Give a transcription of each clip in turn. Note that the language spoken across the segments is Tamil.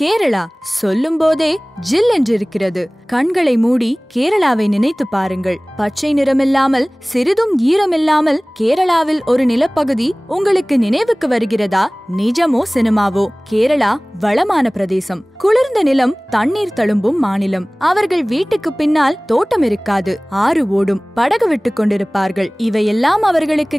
கேரளா சொல்லும் போதே ஜில் என்றிருக்கிறது. கண்களை மூடி கேரளாவை நினைத்து பாருங்கள். பச்சை நிறமில்லாமல் சிறிதும் ஈரமில்லாமல் கேரளாவில் ஒரு நிலப்பகுதி உங்களுக்கு நினைவுக்கு வருகிறதா? நிஜமோ சினிமாவோ கேரளா வளமான பிரதேசம். குளிர்ந்த நிலம் தண்ணீர் தழும்பும் மாநிலம். அவர்கள் வீட்டுக்கு பின்னால் தோட்டம் இருக்காது. ஆறு ஓடும் படகு விட்டுக் கொண்டிருப்பார்கள். இவையெல்லாம் அவர்களுக்கு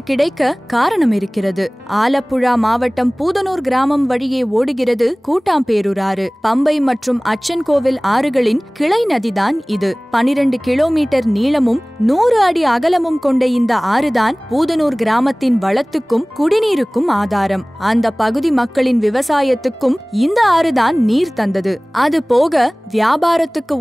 கிடைக்க காரணம் இருக்கிறது. ஆலப்புழா மாவட்டம் பூதனூர் கிராமம் வழியே ஓடுகிறது கூட்டாம்பேரூர் ஆறு பம்பை மற்றும் அச்சன் கோவில் ஆறுகளின் கிளை நதிதான் இது. பனிரெண்டு கிலோமீட்டர் நீளமும் நூறு அடி அகலமும் கொண்ட இந்த ஆறுதான் பூதனூர் கிராமத்தின் வளத்துக்கும் குடிநீருக்கும் ஆதாரம். அந்த பகுதி மக்களின் விவசாயத்துக்கும் இந்த ஆறுதான் நீர் தந்தது. அது போக வியாபாரத்துக்கு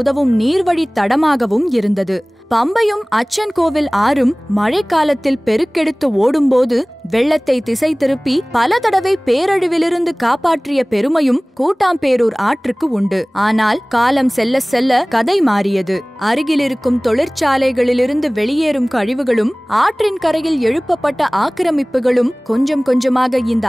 உதவும் நீர்வழி தடமாகவும் இருந்தது. பம்பையும் அச்சன் கோவில் ஆறும் மழைக்காலத்தில் பெருக்கெடுத்து ஓடும்போது வெள்ளத்தை திசை திருப்பி பல தடவை பேரழிவிலிருந்து காப்பாற்றிய பெருமையும் கூட்டாம்பேரூர் ஆற்றுக்கு உண்டு. ஆனால் காலம் செல்ல செல்ல கதை மாறியது. அருகிலிருக்கும் தொழிற்சாலைகளிலிருந்து வெளியேறும் கழிவுகளும் ஆற்றின் கரையில் எழுப்பப்பட்ட ஆக்கிரமிப்புகளும் கொஞ்சம் கொஞ்சமாக இந்த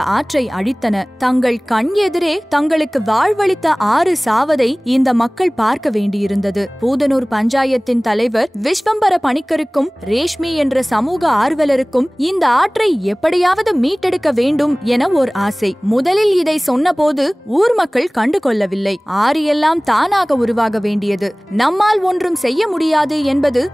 ஆற்றை அழித்தன. தங்கள் கண் எதிரே தங்களுக்கு வாழ்வளித்த ஆறு சாவதை இந்த மக்கள் பார்க்க வேண்டியிருந்தது. பூதனூர் பஞ்சாயத்தின் தலைவர் விஸ்வம்பர பணிக்கருக்கும் ரேஷ்மி என்ற சமூக ஆர்வலருக்கும் இந்த ஆற்றை எப்படியாவது மீட்டெடுக்க வேண்டும் என ஓர் ஆசை. முதலில் இதை சொன்னபோது ஊர் மக்கள் கண்டு கொள்ளவில்லை. ஆறு எல்லாம் தானாக உருவாக வேண்டியது. நம்மால் ஒன்றும் செய்ய முடியாது என்பது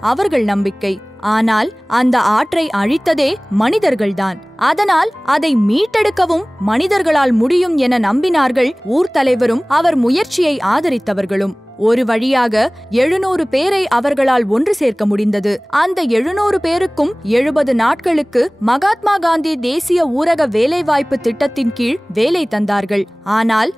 அவர்கள் நம்பிக்கை. ஆனால் அந்த ஆற்றை அழித்ததே மனிதர்கள்தான். அதனால் அதை மீட்டெடுக்கவும் மனிதர்களால் முடியும் என நம்பினார்கள் ஊர் தலைவரும் அவர் முயற்சியை ஆதரித்தவர்களும். ஒரு வழியாக எழுநூறு பேரை அவர்களால் ஒன்று சேர்க்க முடிந்தது. அந்த எழுநூறு பேருக்கும் எழுபது நாட்களுக்கு மகாத்மா காந்தி தேசிய ஊரக வேலைவாய்ப்பு திட்டத்தின் கீழ் வேலை தந்தார்கள். ஆனால்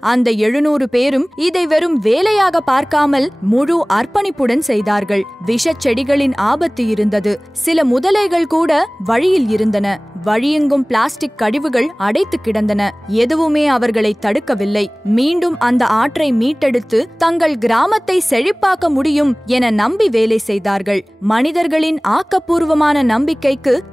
அந்த எழுநூறு பேரும் இதை வெறும் வேலையாக பார்க்காமல் முழு அர்ப்பணிப்புடன் செய்தார்கள். விஷச் செடிகளின் ஆபத்து இருந்தது. சில முதலைகள் கூட வழியில் இருந்தன. வழியெங்கும் பிளாஸ்டிக் கழிவுகள் அடைத்து கிடந்தன. எதுவுமே அவர்களை தடுக்கவில்லை. மீண்டும் அந்த ஆற்றை மீட்டெடுத்து தங்கள் கிராம கிராமத்தை செழிப்பாக்க முடியும் என நம்பி வேலை செய்தார்கள். மனிதர்களின் ஆக்கப்பூர்வமான நம்பிக்கைக்கு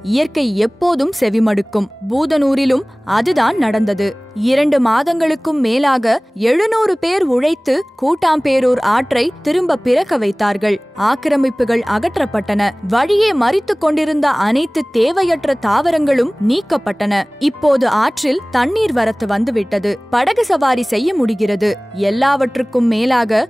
இயற்கை எப்போதும் செவிமடுக்கும். பூதனூரிலும் அதுதான் நடந்தது. இரண்டு மாதங்களுக்கும் மேலாக எழுநூறு பேர் உழைத்து கூட்டாம்பேரூர் ஆற்றை திரும்ப பிறக்க வைத்தார்கள். ஆக்கிரமிப்புகள் அகற்றப்பட்டன. வழியே மறித்துக் கொண்டிருந்த அனைத்து தேவையற்ற தாவரங்களும் நீக்கப்பட்டன. இப்போது ஆற்றில் தண்ணீர் வரத்து வந்துவிட்டது. படகு சவாரி செய்ய முடிகிறது. எல்லாவற்றுக்கும் மேலாக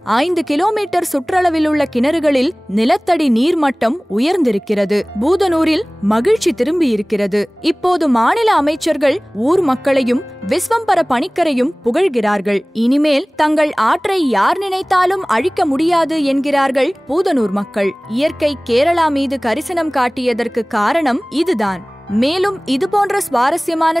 ஐந்து கிலோமீட்டர் சுற்றளவில் உள்ள கிணறுகளில் நிலத்தடி நீர்மட்டம் உயர்ந்திருக்கிறது. பூதனூரில் மகிழ்ச்சி திரும்பி இருக்கிறது இப்போது மாநில அமைச்சர்கள் ஊர் மக்களையும் விஸ்வம்பர பணிக்கரையும் புகழ்கிறார்கள். இனிமேல் தங்கள் ஆற்றை யார் நினைத்தாலும் அழிக்க முடியாது என்கிறார்கள் பூதனூர் மக்கள். இயற்கை கேரளா மீது கரிசனம் காட்டியதற்கு காரணம் இதுதான். மேலும் இதுபோன்ற சுவாரஸ்யமான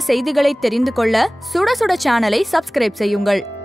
செய்திகளை தெரிந்து கொள்ள சுட சுட சேனலை சப்ஸ்கிரைப் செய்யுங்கள்.